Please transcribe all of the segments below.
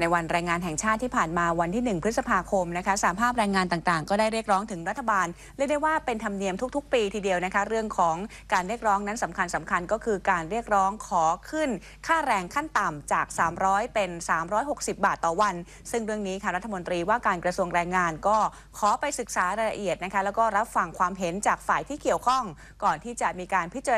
ในวันแรงงานแห่งชาติที่ผ่านมาวันที่ 1 พฤษภาคมนะคะสาภาพแรงงานต่างๆ ก็ได้เรียกร้องถึงรัฐบาลเรียกได้ว่าเป็นธรรมเนียมทุก ๆ ปีทีเดียวนะคะ เรื่องของการเรียกร้องนั้นสำคัญสำคัญก็คือการเรียกร้องขอขึ้น ค่าแรงขั้นต่ำจาก 300 เป็น 360 บาทต่อวัน ซึ่งเรื่องนี้ค่ะรัฐมนตรีว่าการกระทรวงแรงงานก็ขอไปศึกษารายละเอียดนะคะแล้วก็รับฟังความเห็นจากฝ่ายที่เกี่ยวข้อง ก่อนที่จะมีการพิจาร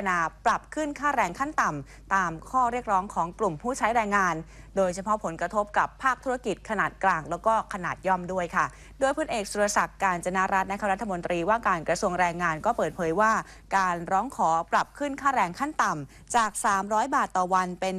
ณาปรับขึ้นค่าแรงขั้นต่ำตามข้อเรียกร้องของกลุ่มผู้ใช้แรงงาน โดยเฉพาะผลกระทบกับภาคธุรกิจขนาดกลาง แล้วก็ขนาดย่อมด้วยค่ะ โดยพลเอกสุรศักดิ์การจนารัตน์นะคะรัฐมนตรีว่าการกระทรวงแรงงานก็เปิดเผยว่า การร้องขอปรับขึ้นค่าแรงขั้นต่ำจาก 300 บาทต่อวันเป็น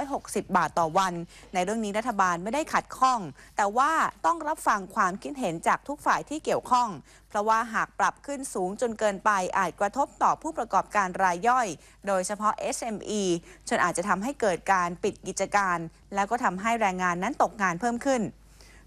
360 บาทต่อวัน ในเรื่องนี้รัฐบาลไม่ได้ขัดข้อง แต่ว่าต้องรับฟังความคิดเห็นจากทุกฝ่ายที่เกี่ยวข้อง เพราะว่าหากปรับขึ้นสูงจนเกินไปอาจกระทบต่อผู้ประกอบการรายย่อย โดยเฉพาะ SME จนอาจจะทำให้เกิดการปิดกิจการแล้วก็ทำให้แรงงานนั้นตกงานเพิ่มขึ้น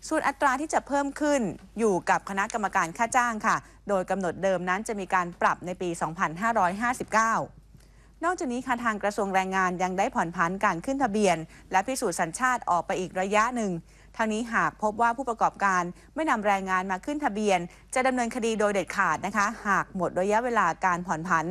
ส่วนอัตราที่จะเพิ่มขึ้นอยู่กับคณะกรรมการค่าจ้างค่ะ โดยกำหนดเดิมนั้นจะมีการปรับในปี 2559 นอกจากนี้ค่ะทางกระทรวงแรงงานยังได้ผ่อนผันการขึ้นทะเบียน และพิสูจน์สัญชาติออกไปอีกระยะหนึ่งทางนี้หากพบว่าผู้ประกอบการไม่นำแรงงานมาขึ้นทะเบียน จะดำเนินคดีโดยเด็ดขาดนะคะ หากหมดระยะเวลาการผ่อนผัน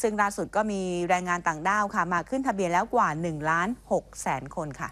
ซึ่งล่าสุดก็มีแรงงานต่างด้าวค่ะ มาขึ้นทะเบียนแล้วกว่า1ล้าน6แสนคนค่ะ